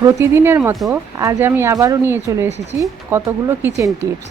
প্রতিদিনের মতো আজ আমি আবারও নিয়ে চলে এসেছি কতগুলো কিচেন টিপস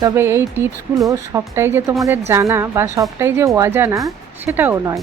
তবে এই টিপসগুলো সবটাই যে তোমাদের জানা বা সবটাই যে অজানা, সেটাও নয়।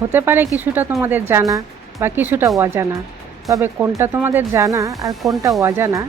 হতে পারে কিছুটা তোমাদের জানা বা কিছুটা অজানা। তবে কোনটা তোমাদের জানা আর কোনটা অজানা,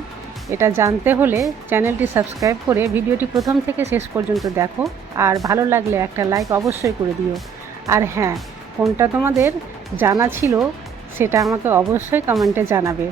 এটা জানতে হলে চ্যানেলটি সাবস্ক্রাইব করে ভিডিওটি প্রথম থেকে শেষ পর্যন্ত দেখো। আর ভালো লাগলে একটা লাইক অবশ্যই করে দিও। আর হ্যাঁ কোনটা তোমাদের জানা ছিল, সেটা আমাকে অবশ্যই কমেন্টে জানাবে।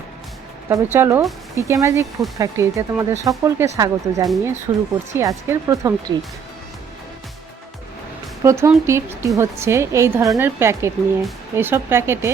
তবে চলো পিকে ম্যাজিক ফুড ফ্যাক্টরিতে তোমাদের সকলকে স্বাগত জানিয়ে শুরু করছি আজকের প্রথম ট্রিপ প্রথম টিপসটি হচ্ছে এই ধরনের প্যাকেট নিয়ে। এইসব প্যাকেটে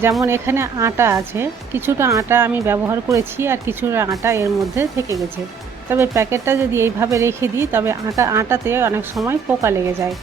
যেমন এখানে আটা আছে, কিছুটা আটা আমি ব্যবহার করেছি আর কিছুটা আটা এর মধ্যে থেকে গেছে। তবে প্যাকেটটা যদি এইভাবে রেখে দিই, তবে আটা, আটাতে অনেক সময় পোকা লেগে যায়।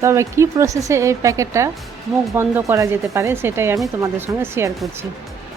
তবে কি প্রসেসে এই প্যাকেটটা মুখ বন্ধ করা যেতে পারে, সেটাই আমি তোমাদের সঙ্গে শেয়ার করছি।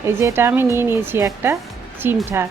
এই যে এটা আমি নিয়ে নিয়েছি একটা চিমঠা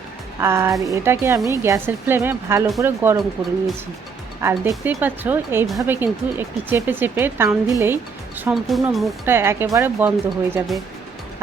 আর এটাকে আমি গ্যাসের ফ্লেমে ভালো করে গরম করে নিয়েছি। আর দেখতেই পাচ্ছ, এইভাবে কিন্তু একটু চেপে চেপে টান দিলেই সম্পূর্ণ মুখটা একেবারে বন্ধ হয়ে যাবে।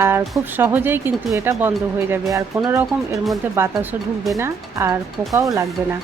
আর খুব সহজেই কিন্তু এটা বন্ধ হয়ে যাবে। আর কোনো রকম এর মধ্যে বাতাসও ঢুকবে না, আর পোকাও লাগবে না।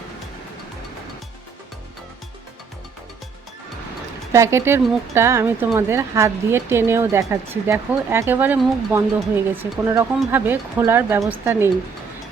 প্যাকেটের মুখটা আমি তোমাদের হাত দিয়ে টেনেও দেখাচ্ছি। দেখো, একেবারে মুখ বন্ধ হয়ে গেছে। কোনো রকমভাবে খোলার ব্যবস্থা নেই।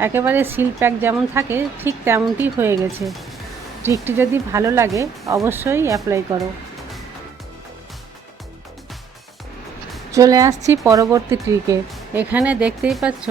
একেবারে সিল প্যাক যেমন থাকে, ঠিক তেমনটি হয়ে গেছে। ট্রিকটি যদি ভালো লাগে, অবশ্যই অ্যাপ্লাই করো। চলে আসছি পরবর্তী ট্রিকে। এখানে দেখতেই পাচ্ছ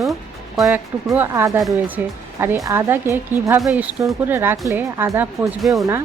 কয়েক টুকরো আদা রয়েছে। আর এই আদাকে কীভাবে স্টোর করে রাখলে আদা পচবেও না?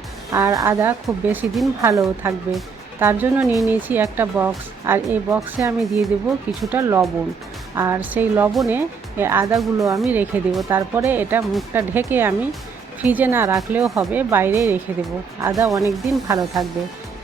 আর আদা খুব বেশি দিন ভালোও থাকবে। তার জন্য নিয়ে নিয়েছি একটা বক্স, আর এই বক্সে আমি দিয়ে দেব কিছুটা লবণ। আর সেই লবণে এই আদাগুলো আমি রেখে দেব। তারপরে এটা মুখটা ঢেকে আমি ফ্রিজে না রাখলেও হবে বাইরে রেখে দেব। আদা অনেক দিন ভালো থাকবে।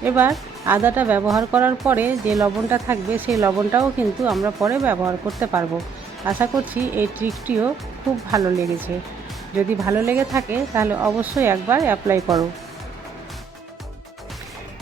এবার আদাটা ব্যবহার করার পরে যে লবণটা থাকবে, সেই লবণটাও কিন্তু আমরা পরে ব্যবহার করতে পারব। আশা করছি এই ট্রিকটিও খুব ভালো লেগেছে। যদি ভালো লেগে থাকে তাহলে অবশ্যই একবার অ্যাপ্লাই করো।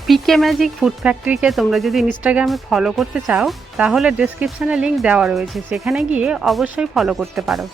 পিকে ম্যাজিক ফুড ফ্যাক্টরিকে তোমরা যদি ইনস্টাগ্রামে ফলো করতে চাও তাহলে ডেসক্রিপশানে লিঙ্ক দেওয়া রয়েছে। সেখানে গিয়ে অবশ্যই ফলো করতে পারো।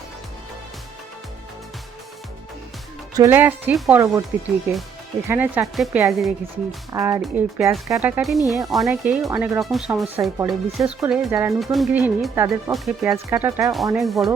চলে আসছি পরবর্তী ট্রিকে এখানে চারটে পেঁয়াজ রেখেছি। আর এই পেঁয়াজ কাটাকাটি নিয়ে অনেকেই অনেক রকম সমস্যায় পড়ে। বিশেষ করে যারা নতুন গৃহিণী, তাদের পক্ষে পেঁয়াজ কাটাটা অনেক বড়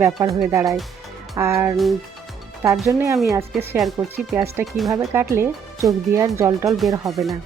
ব্যাপার হয়ে দাঁড়ায়। আর তার জন্যই আমি আজকে শেয়ার করছি পেঁয়াজটা কীভাবে কাটলে চোখ দিয়ে আর জল টল বের হবে না।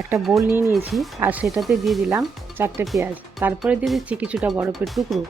একটা বোল নিয়ে নিয়েছি, আর সেটাতে দিয়ে দিলাম চারটে পেঁয়াজ। তারপরে দিয়ে দিচ্ছি কিছুটা বরফের টুকরো।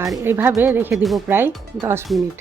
আর এইভাবে রেখে দিব প্রায় দশ মিনিট।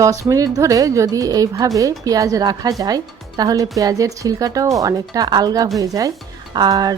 দশ মিনিট ধরে যদি এইভাবে পেঁয়াজ রাখা যায়, তাহলে পেঁয়াজের ছিলকাটাও অনেকটা আলগা হয়ে যায়। আর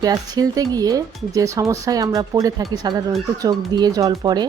পেঁয়াজ ছিলতে গিয়ে যে সমস্যায় আমরা পড়ে থাকি সাধারণত চোখ দিয়ে জল পড়ে,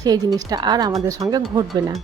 সেই জিনিসটা আর আমাদের সঙ্গে ঘটবে না।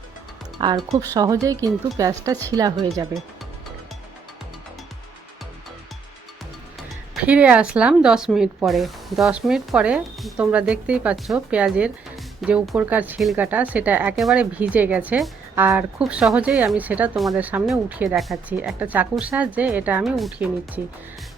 আর খুব সহজেই কিন্তু পেঁয়াজটা ছিলা হয়ে যাবে। ফিরে আসলাম দশ মিনিট পরে। দশ মিনিট পরে তোমরা দেখতেই পাচ্ছ পেঁয়াজের যে উপরকার ছিলকাটা, সেটা একেবারে ভিজে গেছে। আর খুব সহজেই আমি সেটা তোমাদের সামনে উঠিয়ে দেখাচ্ছি। একটা চাকুর সাহায্যে এটা আমি উঠিয়ে নিচ্ছি।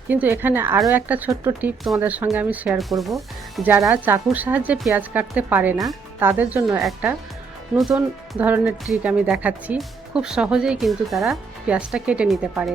কিন্তু এখানে আরও একটা ছোট্ট টিপ তোমাদের সঙ্গে আমি শেয়ার করব। যারা চাকুর সাহায্যে পেঁয়াজ কাটতে পারে না, তাদের জন্য একটা নতুন ধরনের ট্রিক আমি দেখাচ্ছি। খুব সহজেই কিন্তু তারা পেঁয়াজটা কেটে নিতে পারে।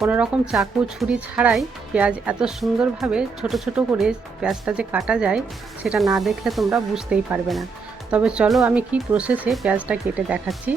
কোনো রকম চাকু ছুরি ছাড়াই পেঁয়াজ এত সুন্দরভাবে ছোট ছোট করে পেঁয়াজটা যে কাটা যায়, সেটা না দেখলে তোমরা বুঝতেই পারবে না। তবে চলো আমি কি প্রসেসে পেঁয়াজটা কেটে দেখাচ্ছি,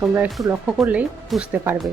তোমরা একটু লক্ষ্য করলেই বুঝতে পারবে।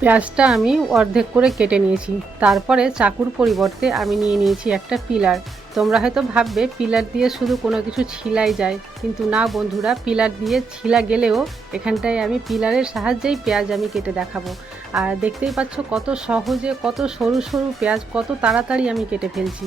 পেঁয়াজটা আমি অর্ধেক করে কেটে নিয়েছি। তারপরে চাকুর পরিবর্তে আমি নিয়ে নিয়েছি একটা পিলার। তোমরা হয়তো ভাববে, পিলার দিয়ে শুধু কোনো কিছু ছিলাই যায়। কিন্তু না বন্ধুরা, পিলার দিয়ে ছিলা গেলেও এখানটায় আমি পিলারের সাহায্যেই পেঁয়াজ আমি কেটে দেখাবো। আর দেখতেই পাচ্ছ কত সহজে, কত সরু সরু পেঁয়াজ, কত তাড়াতাড়ি আমি কেটে ফেলছি।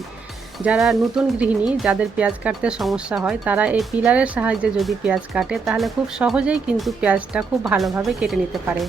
যারা নতুন গৃহিণী, যাদের পেঁয়াজ কাটতে সমস্যা হয়, তারা এই পিলারের সাহায্যে যদি পেঁয়াজ কাটে, তাহলে খুব সহজেই কিন্তু পেঁয়াজটা খুব ভালোভাবে কেটে নিতে পারে।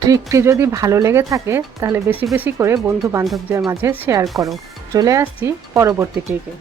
ট্রিকটি যদি ভালো লেগে থাকে, তাহলে বেশি বেশি করে বন্ধু বান্ধবদের মাঝে শেয়ার করো। চলে আসছি পরবর্তী ট্রিকে।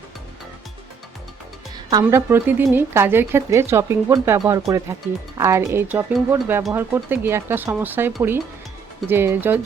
আমরা প্রতিদিনই কাজের ক্ষেত্রে চপিং বোর্ড ব্যবহার করে থাকি। আর এই চপিং বোর্ড ব্যবহার করতে গিয়ে একটা সমস্যায় পড়ি যে,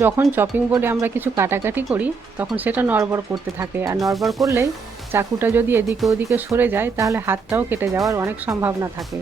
যখন চপিং বোর্ডে আমরা কিছু কাটাকাটি করি, তখন সেটা নড়বড় করতে থাকে। আর নড়বড় করলেই চাকুটা যদি এদিকে ওদিকে সরে যায়, তাহলে হাতটাও কেটে যাওয়ার অনেক সম্ভাবনা থাকে।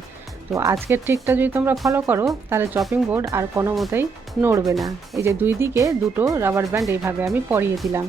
তো আজকের ট্রিকটা যদি তোমরা ফলো করো, তাহলে চপিং বোর্ড আর কোনো মতেই নড়বে না। এই যে দুই দিকে দুটো রাবার ব্যান্ড এইভাবে আমি পরিয়ে দিলাম।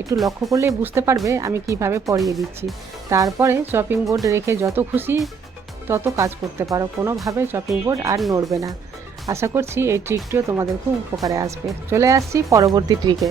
একটু লক্ষ্য করলে বুঝতে পারবে আমি কীভাবে পরিয়ে দিচ্ছি। তারপরে চপিং বোর্ড রেখে যত খুশি তত কাজ করতে পারো। কোনোভাবে চপিং বোর্ড আর নড়বে না। আশা করছি এই ট্রিকটিও তোমাদের খুব উপকারে আসবে। চলে আসছি পরবর্তী ট্রিকে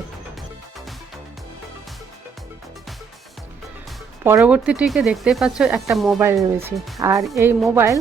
পরবর্তী ট্রিকে দেখতে পাচ্ছ একটা মোবাইল রয়েছে। আর এই মোবাইল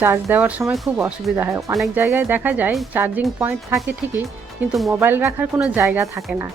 চার্জ দেওয়ার সময় খুব অসুবিধা হয়। অনেক জায়গায় দেখা যায় চার্জিং পয়েন্ট থাকে ঠিকই, কিন্তু মোবাইল রাখার কোনো জায়গা থাকে না।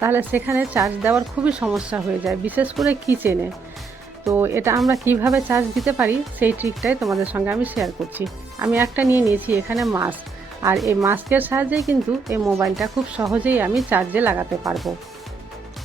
তাহলে সেখানে চার্জ দেওয়ার খুবই সমস্যা হয়ে যায়, বিশেষ করে কিচেনে। তো এটা আমরা কীভাবে চার্জ দিতে পারি সেই ট্রিকটাই তোমাদের সঙ্গে আমি শেয়ার করছি। আমি একটা নিয়ে নিয়েছি এখানে মাস্ক। আর এই মাস্কের সাহায্যেই কিন্তু এই মোবাইলটা খুব সহজেই আমি চার্জে লাগাতে পারব।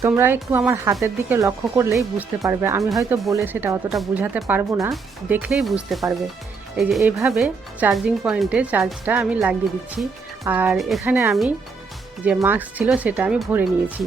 তোমরা একটু আমার হাতের দিকে লক্ষ্য করলেই বুঝতে পারবে। আমি হয়তো বলে সেটা অতটা বোঝাতে পারব না, দেখলেই বুঝতে পারবে। এই যে এইভাবে চার্জিং পয়েন্টে চার্জটা আমি লাগিয়ে দিচ্ছি। আর এখানে আমি যে মাস্ক ছিল সেটা আমি ভরে নিয়েছি।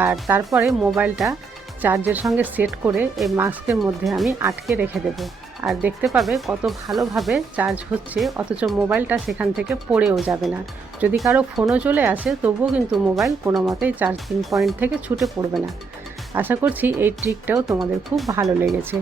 আর তারপরে মোবাইলটা চার্জের সঙ্গে সেট করে এই মাস্কের মধ্যে আমি আটকে রেখে দেব। আর দেখতে পাবে কত ভালোভাবে চার্জ হচ্ছে, অথচ মোবাইলটা সেখান থেকে পড়েও যাবে না। যদি কারও ফোনও চলে আসে, তবুও কিন্তু মোবাইল কোনো মতেই চার্জিং পয়েন্ট থেকে ছুটে পড়বে না। আশা করছি এই ট্রিকটাও তোমাদের খুব ভালো লেগেছে।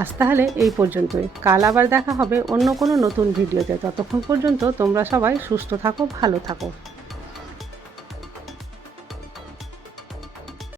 আজ তাহলে এই পর্যন্তই। কাল আবার দেখা হবে অন্য কোনো নতুন ভিডিওতে। ততক্ষণ পর্যন্ত তোমরা সবাই সুস্থ থাকো, ভালো থাকো।